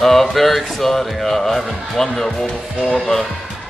Uh, very exciting. Uh, I haven't won the award before, but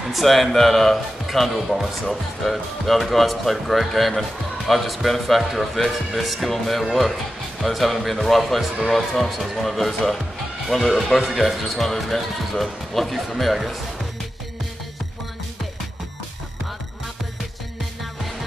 in saying that, uh, I can't do it by myself. The, the other guys played a great game, and I've just a factor of their, their skill and their work. I just happened to be in the right place at the right time, so it was one of those. Uh, one of the, both the games just one of those games, which was uh, lucky for me, I guess.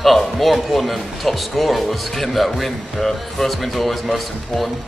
Oh, more important than top scorer was getting that win. Uh, first win's always most important,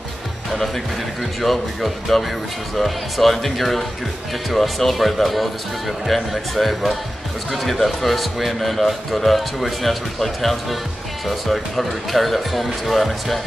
and I think we did a good job. We got the W, which was uh, exciting. Didn't get really get, to uh, celebrate that well just because we had the game the next day, but it was good to get that first win. And uh, got uh, two weeks now, so we play Townsville. So, so hopefully we carry that form into our next game.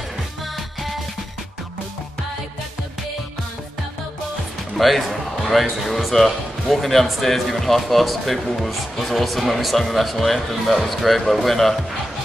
Amazing, amazing. It was uh, walking down the stairs, giving high fives to people was, was awesome when we sung the national anthem. That was great. But when uh,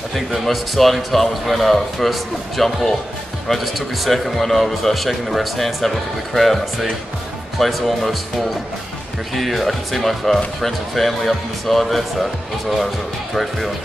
I think the most exciting time was when uh, first jump ball. I just took a second when I was uh, shaking the ref's hands to have a look at the crowd and I see the place almost full. I could hear, I could see my uh, friends and family up in the side there. So it was, uh, it was a great feeling.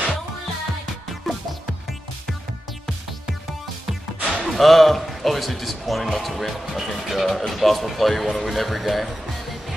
Uh, obviously disappointing not to win. I think uh, as a basketball player you want to win every game.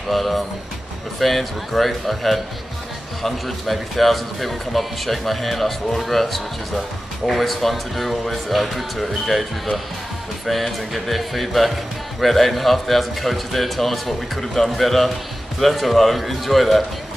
But um, the fans were great. I had hundreds, maybe thousands of people come up and shake my hand, ask for autographs, which is uh, always fun to do, always uh, good to engage with the, the fans and get their feedback. We had eight and a half thousand coaches there telling us what we could have done better. So that's all right, I enjoy that.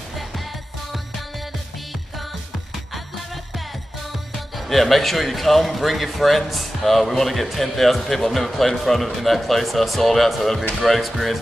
Yeah, make sure you come, bring your friends. Uh, we want to get 10,000 people. I've never played in front of in that place uh, sold out, so that'll be a great experience.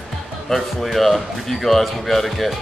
Hopefully, uh, with you guys, we'll be able to get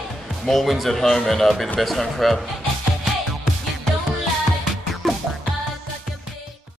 more wins at home and uh, be the best home crowd.